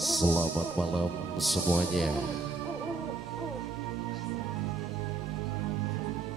Selamat malam semuanya.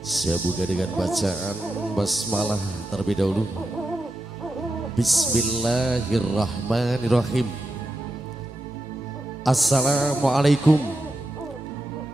Saya buka dengan bacaan basmalah terlebih dahulu. Bismillahirrahmanirrahim. Assalamualaikum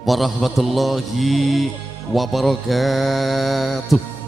warahmatullahi wabarakatuh.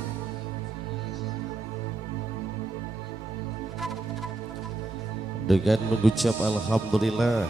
Dengan mengucap Alhamdulillah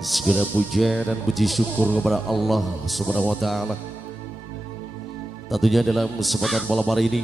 Segala puja dan puji syukur kepada Allah Subhanahu wa taala. Tentunya dalam kesempatan malam hari ini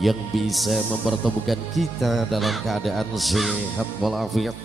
yang bisa mempertemukan kita dalam keadaan sehat walafiat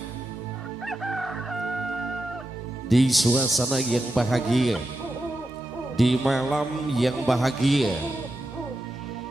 di suasana yang bahagia di malam yang bahagia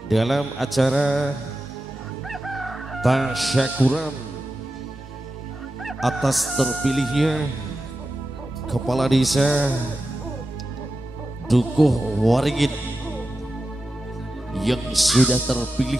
dalam acara tasyakuran atas terpilihnya Kepala Desa Dukuh Waringin yang sudah terpilih.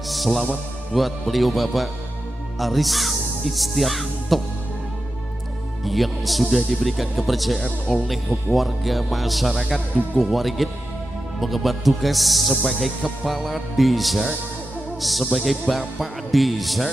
Selamat buat beliau Bapak Aris Istianto yang sudah diberikan kepercayaan oleh warga masyarakat Dukuh Waringin mengemban tugas sebagai kepala desa sebagai bapak desa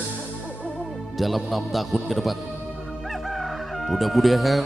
dalam enam tahun ke depan. Mudah-mudahan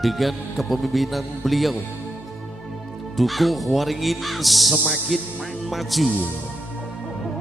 dengan kepemimpinan beliau, Dukuh Waringin semakin maju.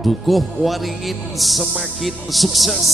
Dukuh Waringin semakin sukses.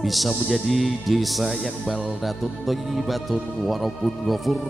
Bisa menjadi desa yang baldatun toyibatun walaupun gofur.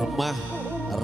Gemah,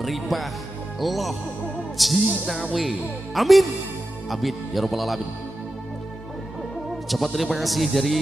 ripah, loh, jinawe. Amin. Amin ya rabbal alamin. Cepat terima kasih dari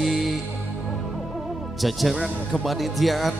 jajaran kepanitiaan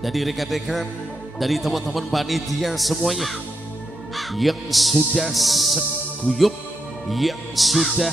dari rekan-rekan dari teman-teman panitia semuanya yang sudah seguyup, yang sudah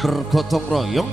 bergotong royong,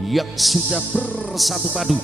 yang sudah bersatu padu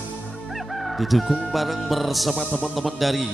didukung bareng bersama teman-teman dari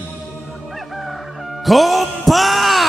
Kompak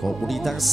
komunitas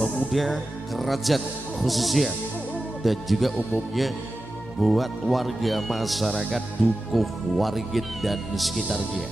pemuda kerajaan khususnya dan juga umumnya buat warga masyarakat Dukuh Waringin dan sekitarnya.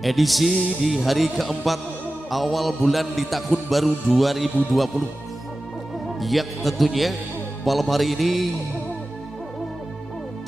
Edisi di hari keempat awal bulan di tahun baru 2020 yang tentunya malam hari ini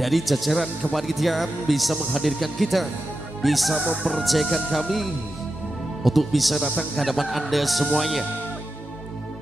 dari jajaran kepanitiaan bisa menghadirkan kita, bisa mempercayakan kami untuk bisa datang ke hadapan Anda semuanya.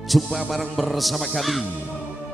Jumpa bareng bersama kami,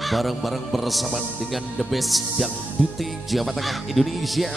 bareng-bareng bersama dengan The Best yang Duti Jawa Tengah Indonesia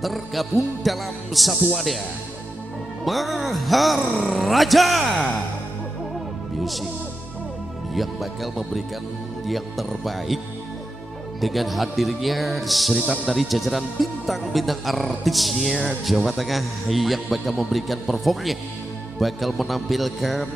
tergabung dalam satu wadah Maharaja Music yang bakal memberikan yang terbaik dengan hadirnya seritan dari jajaran bintang-bintang artisnya Jawa Tengah yang bakal memberikan performnya bakal menampilkan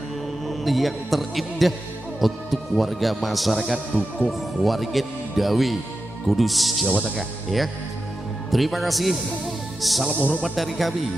yang terindah untuk warga masyarakat Dukuh Waringin Dawi Kudus Jawa Tengah ya. Terima kasih. Salam hormat dari kami.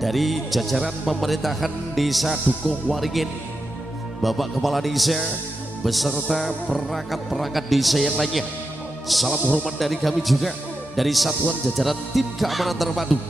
Dari jajaran pemerintahan desa Dukuh Waringin Bapak Kepala Desa beserta perangkat-perangkat desa yang lainnya. Salam hormat dari kami juga dari satuan jajaran tim keamanan terpadu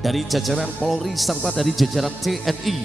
dari jajaran Polri serta dari jajaran TNI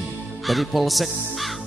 dari Polsek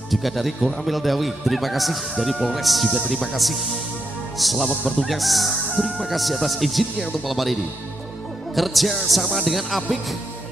juga dari Koramil Dawi. Terima kasih. Dari Polres juga terima kasih. Selamat bertugas. Terima kasih atas izinnya untuk malam hari ini. Kerja sama dengan apik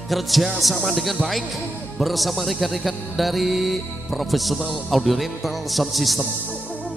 kerja sama dengan baik bersama rekan-rekan dari profesional audio rental sound system.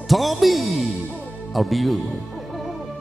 Tommy Audio.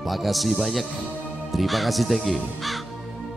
Makasih banyak. Terima kasih thank you.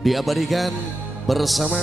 Diabadikan bersama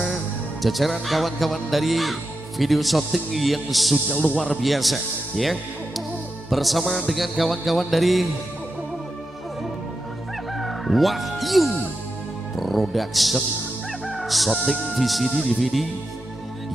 jajaran kawan-kawan dari video shooting yang sudah luar biasa ya. Bersama dengan kawan-kawan dari Wahyu Production shooting VCD DVD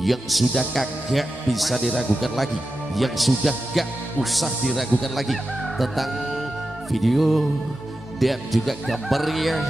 yang sudah kagak bisa diragukan lagi yang sudah gak usah diragukan lagi tentang video dan juga gambarnya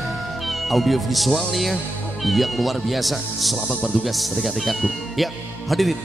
audio visualnya yang luar biasa selamat bertugas rekan-rekanku ya hadirin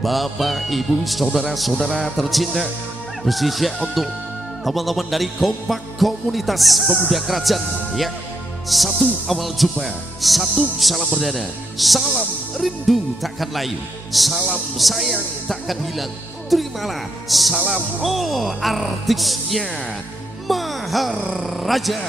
Bapak, Ibu, Saudara-saudara tercinta Khususnya untuk teman-teman dari Kompak Komunitas Pemuda Kerajaan ya satu awal jumpa, satu salam perdana, salam rindu takkan layu, salam sayang takkan hilang. Terimalah salam oh artisnya Maharaja.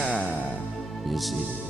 Music.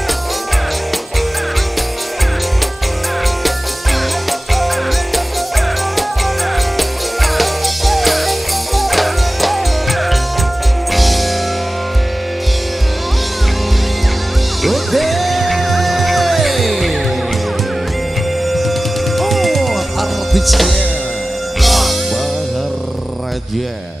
Maharaja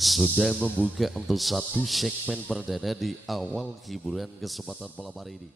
sudah membuka untuk satu segmen perdana di awal hiburan kesempatan malam hari ini.